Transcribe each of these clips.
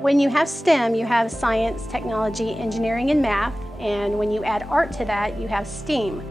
When you have STEM, you have science, technology, engineering, and math. And when you add art to that, you have STEAM.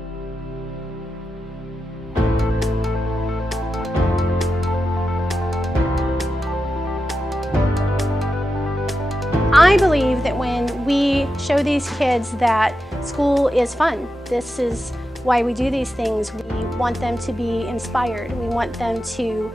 I believe that when we show these kids that school is fun, this is why we do these things. We want them to be inspired. We want them to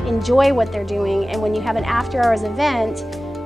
enjoy what they're doing. And when you have an after hours event,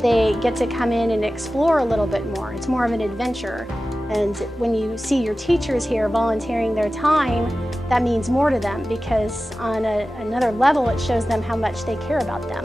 they get to come in and explore a little bit more. It's more of an adventure. And when you see your teachers here volunteering their time, that means more to them because on a, another level, it shows them how much they care about them,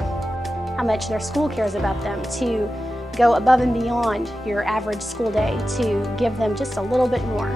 how much their school cares about them to go above and beyond your average school day to give them just a little bit more.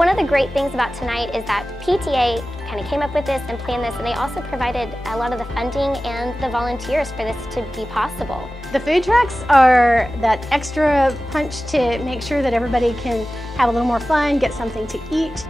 One of the great things about tonight is that PTA kind of came up with this and planned this and they also provided a lot of the funding and the volunteers for this to be possible. The food trucks are that extra punch to make sure that everybody can have a little more fun, get something to eat.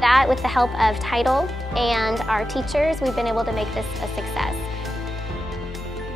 That with the help of Title and our teachers, we've been able to make this a success.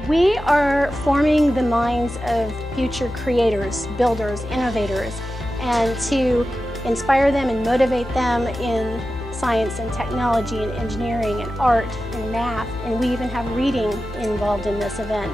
We are forming the minds of future creators, builders, innovators, and to inspire them and motivate them in science and technology and engineering and art and math, and we even have reading involved in this event.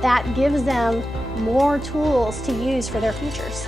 That gives them more tools to use for their futures.